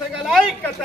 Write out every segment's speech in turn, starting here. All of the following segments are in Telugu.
సంఘాల ఐక్యత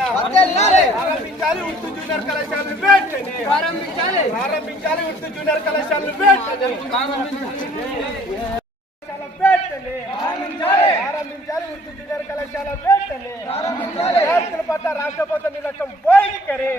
ప్రారంభించాలి ఉర్దూ జూనియర్ కళాశాలను వెంటనే. ప్రారంభించాలి. ప్రారంభించాలి ఉర్దూ జూనియర్ కళాశాలను వెంటనే కళాశాల వెంటనే ప్రారంభించాలి ఉర్దూ కళాశాల వెంటనే విద్యార్థుల పట్ల రాష్ట్రపోత నిర్లక్ష్యం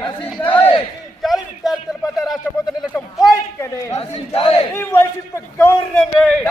రక్షించాలి. విద్యార్థుల పట్ల రాష్ట్రపోత నిర్లక్ష్యం వైఖరి. ఈ YCP government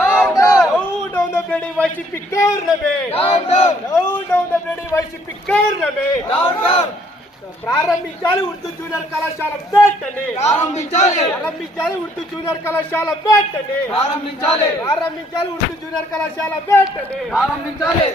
down the bloody YCP government down the bloody YCP government ప్రారంభించాలి ఉర్దూ జూనియర్ కళాశాల వెంటనే. ప్రారంభించాలి. ప్రారంభించాలి ఉర్దూ జూనియర్ కళాశాల వెంటనే. ప్రారంభించాలి. ప్రారంభించాలి ఉర్దూ జూనియర్ కళాశాల వెంటనే. ప్రారంభించాలి.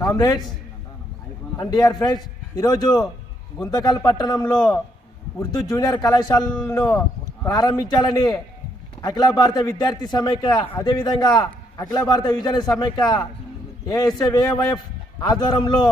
కామ్రేడ్స్ అండ్ డియర్ ఫ్రెండ్స్ ఈరోజు గుంతకల్ పట్టణంలో ఉర్దూ జూనియర్ కళాశాలను ప్రారంభించాలని అఖిల భారత విద్యార్థి సమైక్య అదేవిధంగా అఖిల భారత యువజన సమైక్య ఏఎస్ఏఏవైఎఫ్ ఆధ్వర్యంలో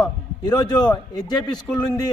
ఈరోజు హెచ్జేపీ స్కూల్ నుండి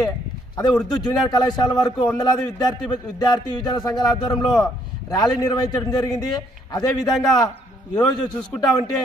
అదే ఉర్దూ జూనియర్ కళాశాల వరకు వందలాది విద్యార్థి విద్యార్థి యువజన సంఘాల ఆధ్వర్యంలో ర్యాలీ నిర్వహించడం జరిగింది. అదేవిధంగా ఈరోజు చూసుకుంటా ఉంటే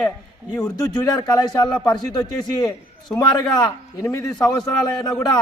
ఈ ఉర్దూ జూనియర్ కళాశాలలో పరిస్థితి వచ్చేసి సుమారుగా ఎనిమిది సంవత్సరాలైనా కూడా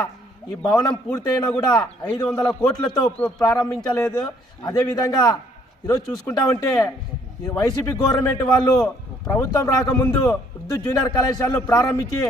ఈ భవనం పూర్తయినా కూడా ఐదు వందల కోట్లతో ప్రారంభించలేదు. అదేవిధంగా ఈరోజు చూసుకుంటామంటే ఈ వైసీపీ గవర్నమెంట్ వాళ్ళు ప్రభుత్వం రాకముందు ఉర్దూ జూనియర్ కళాశాలను ప్రారంభించి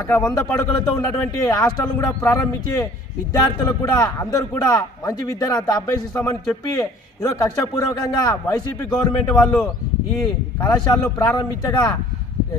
అక్కడ వంద పడకలతో ఉన్నటువంటి హాస్టల్ను కూడా ప్రారంభించి విద్యార్థులకు కూడా అందరూ కూడా మంచి విద్యను అంత అభ్యసిస్తామని చెప్పి ఈరోజు కక్షపూర్వకంగా వైసీపీ గవర్నమెంట్ వాళ్ళు ఈ కళాశాలను ప్రారంభించగా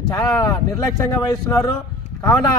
చాలా నిర్లక్ష్యంగా వహిస్తున్నారు. కావున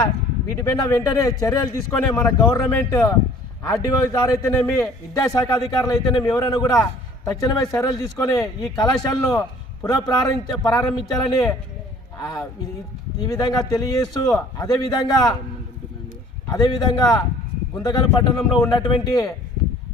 వీటిపైన వెంటనే చర్యలు తీసుకొని మన గవర్నమెంట్ ఆర్డీఓ గారు అయితేనేమి విద్యాశాఖ అధికారులు అయితేనేమి ఎవరైనా కూడా తక్షణమే చర్యలు తీసుకొని ఈ కళాశాలను పునః ప్రారంభించాలని ఈ- ఈ విధంగా తెలియజేస్తూ అదేవిధంగా అదేవిధంగా గుంతకల్ పట్టణంలో ఉన్నటువంటి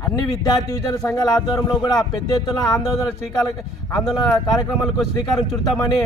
అన్ని విద్యార్థి యువజన సంఘాల ఆధ్వర్యంలో కూడా పెద్ద ఎత్తున ఆందోళన శ్రీకార ఆందోళన కార్యక్రమాలకు శ్రీకారం చుడతామని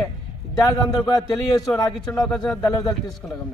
విద్యార్థులందరూ కూడా తెలియజేస్తూ నాకు ఇచ్చిన అవకాశం ధన్యవాదాలు తీసుకున్నాం